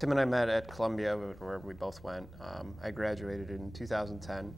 Tim and I met at Columbia, where we both went. Um, I graduated in 2010,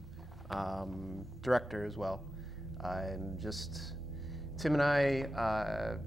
um, director as well. Uh, and just, Tim and I, uh,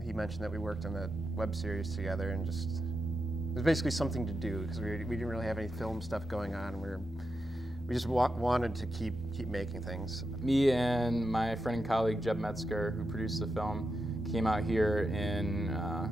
he mentioned that we worked on a web series together and just, it was basically something to do because we, we didn't really have any film stuff going on. We were, we just wa wanted to keep keep making things. Me and my friend and colleague Jeb Metzger, who produced the film, came out here in, uh,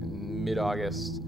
in mid-August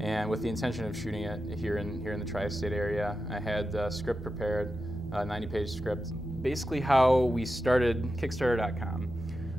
and with the intention of shooting it here in here in the tri-state area. I had a script prepared, a 90-page script. Basically, how we started Kickstarter.com,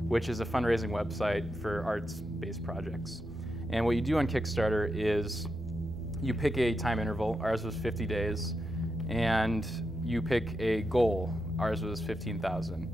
which is a fundraising website for arts-based projects. And what you do on Kickstarter is you pick a time interval. Ours was 50 days, and you pick a goal. Ours was 15,000.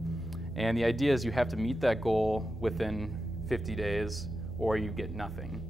And the idea is you have to meet that goal within 50 days, or you get nothing.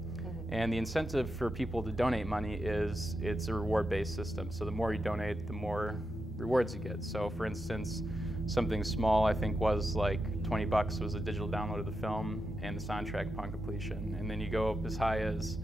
And the incentive for people to donate money is it's a reward-based system. So the more you donate, the more rewards you get. So for instance, something small I think was like 20 bucks was a digital download of the film and the soundtrack upon completion. And then you go up as high as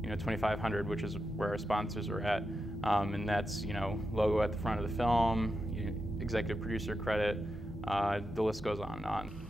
you know 2,500, which is where our sponsors are at. Um, and that's you know logo at the front of the film, you know, executive producer credit. Uh, the list goes on and on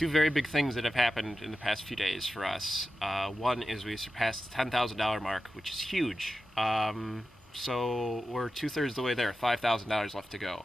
two very big things that have happened in the past few days for us. Uh, one is we surpassed the $10,000 mark, which is huge. Um, so we're two thirds of the way there, $5,000 left to go.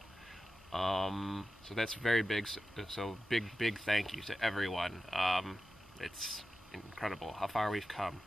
Um, so that's very big. So, so, big, big thank you to everyone. Um, it's incredible how far we've come.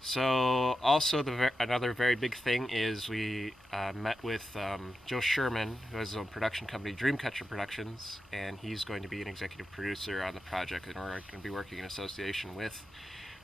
So also the ver- another very big thing is we uh, met with um, Joe Scherrman, who has his own production company, Dreamcatcher Productions, and he's going to be an executive producer on the project, and we're going to be working in association with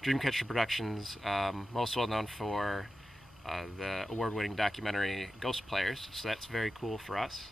Dreamcatcher Productions, um, most well known for uh, the award-winning documentary Ghost Players. So that's very cool for us.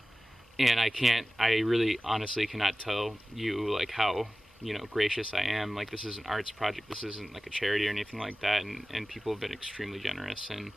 And I can't, I really honestly cannot tell you like how you know gracious I am. Like this is an arts project. This isn't like a charity or anything like that. And and people have been extremely generous. And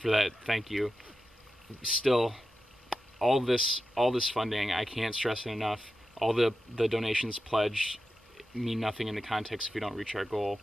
for that, thank you. Still, all this all this funding, I can't stress it enough. All the the donations pledged mean nothing in the context if we don't reach our goal.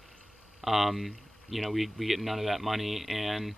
Um, you know, we, we get none of that money, and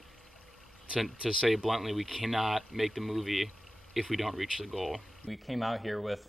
to, to say bluntly, we cannot make the movie if we don't reach the goal. We came out here with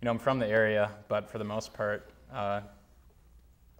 you know, I'm from the area, but for the most part, uh,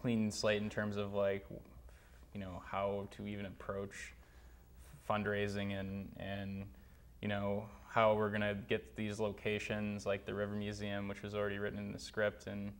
clean slate in terms of like, you know, how to even approach fundraising and and you know how we're gonna get these locations like the River Museum, which was already written in the script, and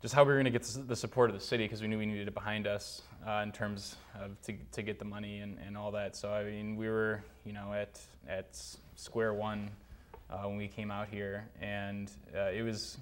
just how we were going to get the support of the city because we knew we needed it behind us uh, in terms of to, to get the money and, and all that. So I mean, we were you know at at square one uh, when we came out here, and uh, it was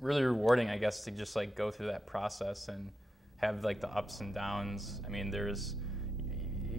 really rewarding, I guess, to just like go through that process and have like the ups and downs. I mean, there's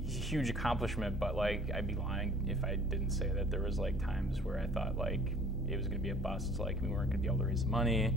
huge accomplishment, but like I'd be lying if I didn't say that there was like times where I thought like it was going to be a bust, like we weren't going to be able to raise money,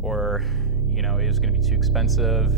or you know it was going to be too expensive.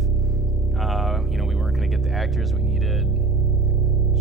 Uh, you know we weren't going to get the actors we needed.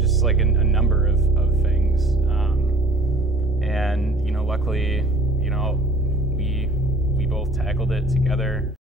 Just like a, a number of, of things. Luckily you know we we both tackled it together